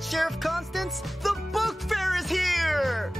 it, Sheriff Constance? The book fair is here!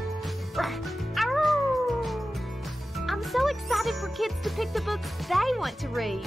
Ah, arr! I'm so excited for kids to pick the books they want to read.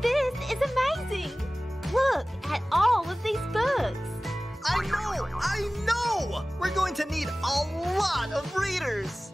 This is amazing. Look at all of these books. I know, I know! We're going to need a lot of readers!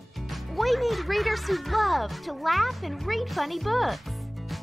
We need readers who love to laugh and read funny books.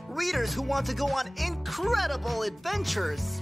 Readers who want to go on incredible adventures!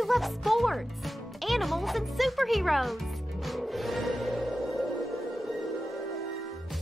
Who love sports, animals, and superheroes.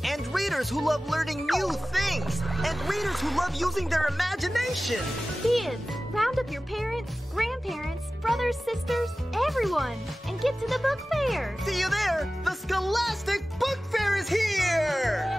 And readers who love learning new things! And readers who love using their imagination! Kids, round up your parents, grandparents, brothers, sisters, everyone, and get to the book fair. See you there! The Scholastic Book Fair is here!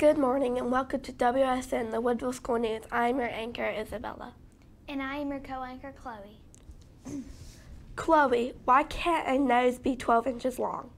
Good morning and welcome to WSN, the Woodville School News. I'm your anchor, Isabella. And I am your co-anchor, Chloe. Chloe, why can't a nose be 12 inches long?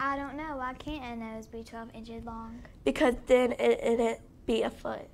I don't know. Why can't a nose be 12 inches long? Because then it it'd be a foot.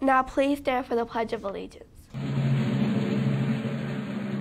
Now please stand for the Pledge of Allegiance.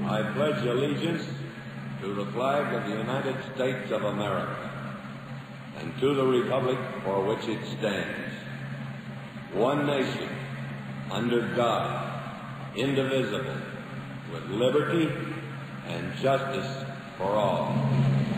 I pledge allegiance to the flag of the United States of America and to the republic for which it stands, one nation, under God, indivisible, with liberty and justice for all.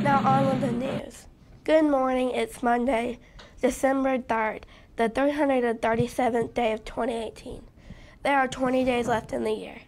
Now on with the news. Good morning, it's Monday, December 3rd, the 337th day of 2018. There are 20 days left in the year.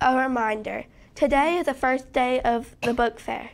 A reminder, today is the first day of the book fair.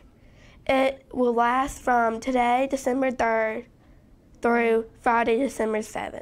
It will last from today, December 3rd, through Friday, December 7th.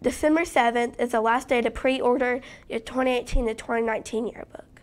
December 7th is the last day to pre order your 2018 to 2019 yearbook.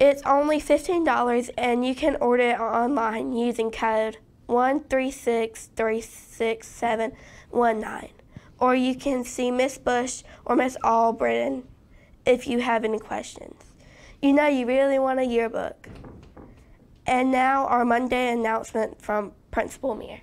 It's only $15 and you can order it online using code 1363619. Or you can see Miss Bush or Miss Albritton if you have any questions. You know you really want a yearbook. And now our Monday announcement from Principal Meir.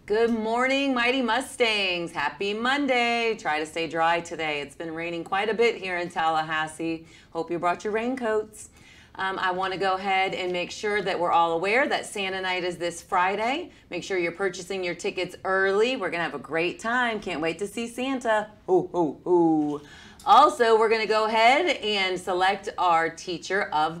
Good morning, Mighty Mustangs. Happy Monday. Try to stay dry today. It's been raining quite a bit here in Tallahassee. Hope you brought your raincoats. Um, I want to go ahead and make sure that we're all aware that Santa night is this Friday. Make sure you're purchasing your tickets early. We're going to have a great time. Can't wait to see Santa. Ooh, ooh, ooh. Also, we're going to go ahead and select our teacher of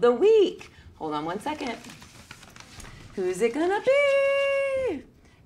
the week. Hold on one second. Who's it gonna be?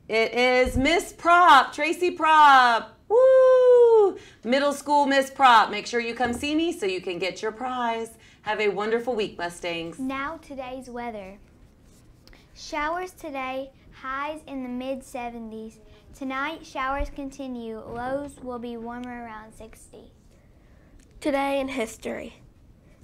It is Miss Prop, Tracy Prop. Woo! Middle school Miss Prop. Make sure you come see me so you can get your prize. Have a wonderful week, Mustangs. Now today's weather. Showers today, highs in the mid 70s. Tonight, showers continue. Lows will be warmer around 60. Today in history.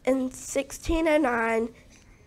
In 1609,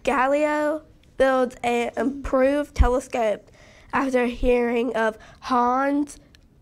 Galileo builds an improved telescope after hearing of Hans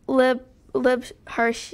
Lip, Lip, Hirsch,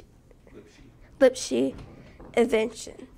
Lipschitz invention.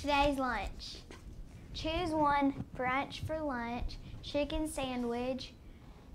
Today's lunch. Choose one brunch for lunch, chicken sandwich,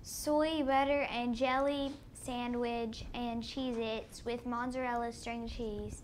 soy butter and jelly sandwich, and Cheez-Its with mozzarella string cheese.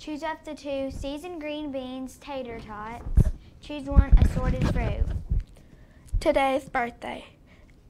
Choose up to two seasoned green beans tater tots. Choose one assorted fruit. Today's birthday.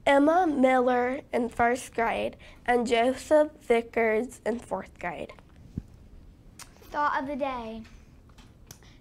Emma Miller in first grade and Joseph Vickers in fourth grade. Thought of the day.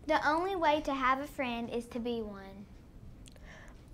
The only way to have a friend is to be one.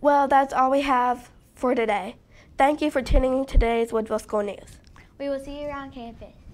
Well, that's all we have for today. Thank you for tuning in today's Woodville School News. We will see you around campus.